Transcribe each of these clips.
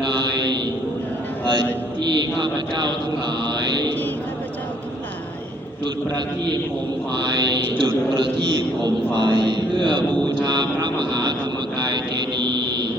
ใดใดที่ข้าพเจ้าทั้งหลายที่ข้าพเจ้าทั้งหลาย จุดประทีปโคมไฟ จุดประทีปโคมไฟ เพื่อบูชาพระมหาธรรมกายเจดีย์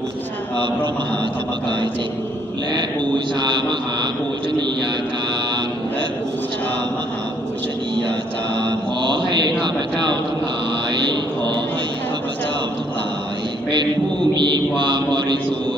บูชาพระมหาธรรมกายเจดีย์และบูชามหาปูชนียาจารย์ และบูชามหาบูชนียาจารย์ ขอให้ข้าพเจ้าทั้งหลาย ขอให้ข้าพเจ้าทั้งหลาย เป็นผู้มีความบริสุทธิ์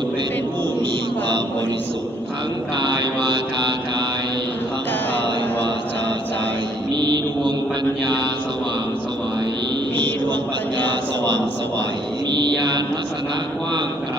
ริสุทธิ์ทั้งกายวาจาใจทั้งกายวาจาใจ มีดวงปัญญาสว่างไสวัยมีดวงปัญญาสว่างไสวัยมีญาณทัศนะกว้างไกล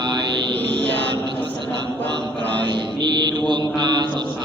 มีญาณทัศนะกว้างไกล มีดวงตาสดใส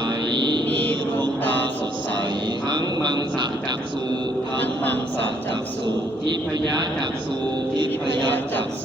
มีดวงตาสดใส ทั้งมังสะจักสุทั้งมังสาจักสุทิพยจักสุทิพยจัก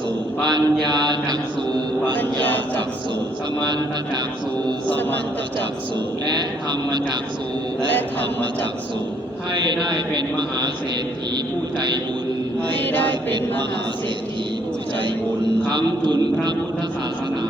สุปัญญาจักสุปัญญาจักสุสมันตจักสุสมันตจักสุและธรรมจักสุและธรรมจักสุให้ได้เป็นมหาเศรษฐีผู้ใจบุญ ให้ได้เป็นมหาเศรษฐีผู้ใจบุญคำจุนพระพุทธศาสนา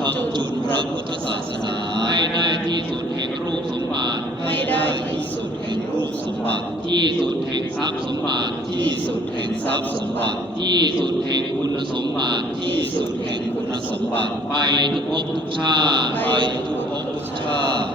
ทำจุนพระพุทธศาสนาให้ได้ที่สุดแห่งรูปสมบัติ ให้ได้ที่สุดแห่งรูปสม บัติ ที่สุดแห่งทรัพย์สมบัติ ที่สุดแห่งทรัพย์สมบัติ ที่สุดแห่งคุณสมบัติ ที่สุดแห่งคุณสมบัติ ไปทุกภพทุกชาติไปทุกภพทุกชาติ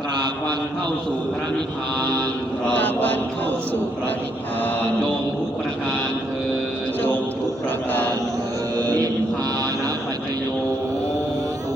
ตราบวันเข้าสู่พระนิพพานตราบวันเข้าสู่พระนิพพาน จงทุกประการเธอญ จงทุกประการเถิ นิ ด พพานะปัจจโยตุ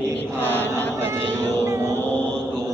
นิพพานะปัจจโยโหตุ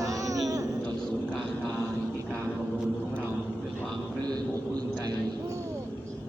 กายนิ่งจนศูนย์กลางกายที่กลางของบุญของเราด้วยความปลื้มอกปลื้มใจ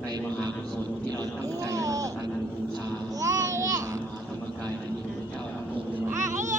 ในมหากุศลที่เราตั้งใจมาทานบูชาและบูชามาธรรมกายอันนี้พระเจ้าทั้งองค์ในวันนี้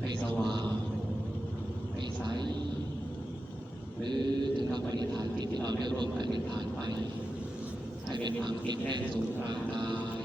ให้สว่างให้ใสหรือถึงคำปฏิฐานจิตที่เราได้ร่วมปฏิฐานไป ให้ เป็นความคิดแรกสู่กลางกาย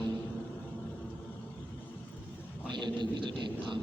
ขออย่าถึงที่สุดแห่งธรรม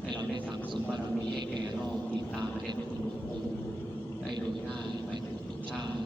ให้เราได้สั่งสมบารมีให้แก่รอบติดตามประเด็นคุณหลวงปู่ได้โดยง่ายไปถึงทุกชาติ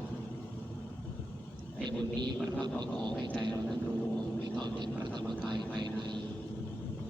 ในบุญนี้ประทับประกอบให้ใจเรานั้นรู้ให้เข้าถึงพระธรรมกายภายใน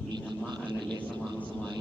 มีธรรมะอันละเอียดสว่างไสวย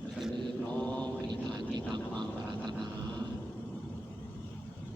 และก็เลือกน้อมอธิษฐานที่ตามความปรารถนา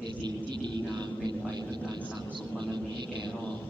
ในสิ่งที่ดีงามเป็นไปเพื่อการสั่งสมบารมีให้แก่รอบ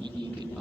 ยิ่งยิ่งขึ้นไป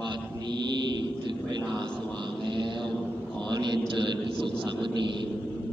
บัดนี้ถึงเวลาสว่างแล้ว ขอเรียนเชิญภิกษุสามเณร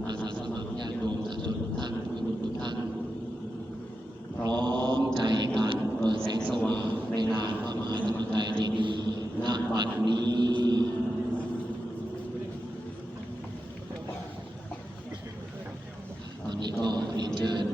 อาสาสมัครญาติโยมสาธุชนทุกท่านผู้บุญทุกท่าน พร้อมใจกันเปิดแสงสว่างในลานพระมหาธรรมกายเจดีย์ณบัดนี้ตอนนี้ก็เรียนเชิญ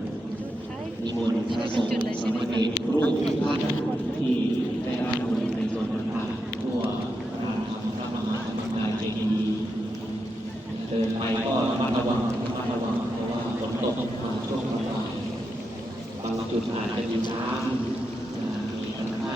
นิมนต์พระสงฆ์สามเณรรูปทุกท่านที่ได้รับบุญในต่างๆทั่วพระธรรมพระมหาธรรมกายเจดีย์เดินไปก็ระมัดระวังระมัดระวังเพราะว่าฝนตกมาช่วงบ่ายบางจุดอาจจะมีช้างมีตะไคร่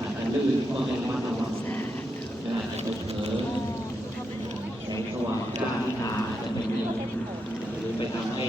อาจจะลื่นก็ให้ระมัดระวังอาจจะเผลอแสงสว่างจ้าที่ตาอาจจะไปเห็นหรือไปทำให้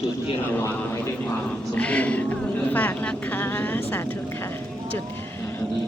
จุดที่เราวางไว้ได้ความสมบูรณ์ฝากนะคะ สาธุค่ะ จุด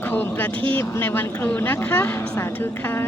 โคมประทีปในวันครูนะคะ สาธุค่ะ